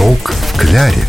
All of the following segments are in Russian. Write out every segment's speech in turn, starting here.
Сниток в кляре.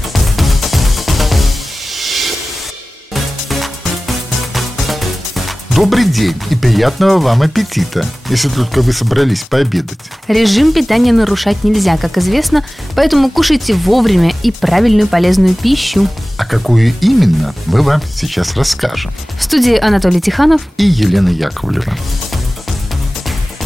Добрый день и приятного вам аппетита, если только вы собрались пообедать. Режим питания нарушать нельзя, как известно, поэтому кушайте вовремя и правильную полезную пищу. А какую именно, мы вам сейчас расскажем. В студии Анатолий Тиханов и Елена Яковлева.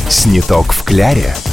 Сниток в кляре –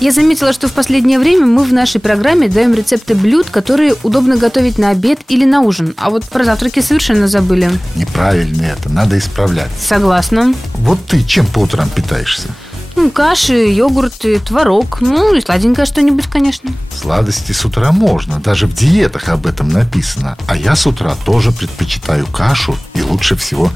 я заметила, что в последнее время мы в нашей программе даем рецепты блюд, которые удобно готовить на обед или на ужин. А вот про завтраки совершенно забыли. Неправильно это, надо исправлять. Согласна. Вот ты чем по утрам питаешься? Ну, каши, йогурты, творог. Ну, и сладенькое что-нибудь, конечно. Сладости с утра можно. Даже в диетах об этом написано. А я с утра тоже предпочитаю кашу и лучше всего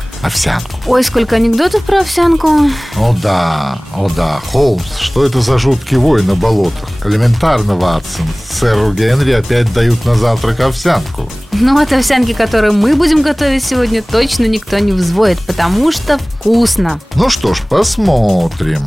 овсянку. Ой, сколько анекдотов про овсянку. О да, о да. Холмс, что это за жуткий вой на болотах? Элементарно, Ватсон. Сэру Генри опять дают на завтрак овсянку. Ну, от овсянки, которую мы будем готовить сегодня, точно никто не взвоет, потому что вкусно. Ну что ж, посмотрим.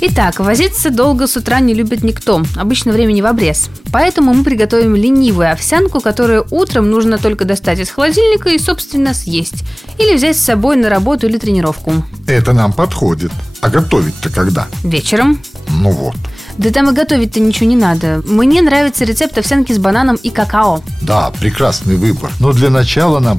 Итак, возиться долго с утра не любит никто. Обычно времени в обрез. Поэтому мы приготовим ленивую овсянку, которую утром нужно только достать из холодильника и, собственно, съесть. Или взять с собой на работу или тренировку. Это нам подходит. А готовить-то когда? Вечером. Ну вот. Да там и готовить-то ничего не надо. Мне нравится рецепт овсянки с бананом и какао. Да, прекрасный выбор. Но для начала нам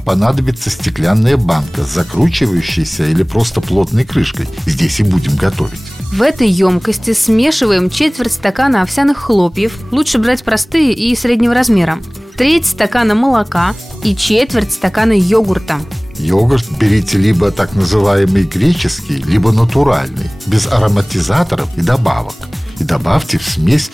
понадобится стеклянная банка с закручивающейся или просто плотной крышкой. Здесь и будем готовить. В этой емкости смешиваем четверть стакана овсяных хлопьев, лучше брать простые и среднего размера, треть стакана молока и четверть стакана йогурта. Йогурт берите либо так называемый греческий, либо натуральный, без ароматизаторов и добавок и добавьте в смесь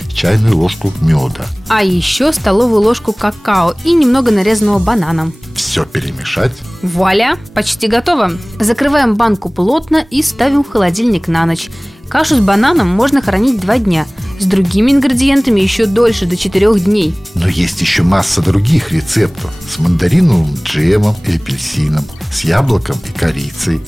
чайную ложку меда. А еще столовую ложку какао и немного нарезанного банана. Все перемешать. Вуаля, почти готово. Закрываем банку плотно и ставим в холодильник на ночь. Кашу с бананом можно хранить два дня. С другими ингредиентами еще дольше, до четырех дней. Но есть еще масса других рецептов. С мандариновым джемом и апельсином, с яблоком и корицей.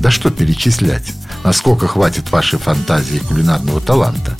Да что перечислять насколько хватит вашей фантазии и кулинарного таланта.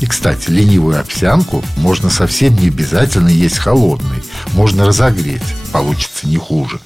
И, кстати, ленивую овсянку можно совсем не обязательно есть холодной. Можно разогреть, получится не хуже.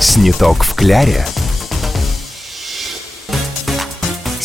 Сниток в кляре –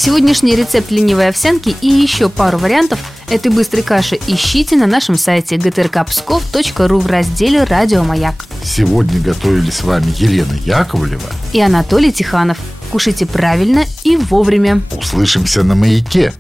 Сегодняшний рецепт ленивой овсянки и еще пару вариантов этой быстрой каши ищите на нашем сайте gtrkpskov.ru в разделе «Радио Маяк». Сегодня готовили с вами Елена Яковлева и Анатолий Тиханов. Кушайте правильно и вовремя. Услышимся на маяке.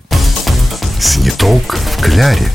Сниток в кляре.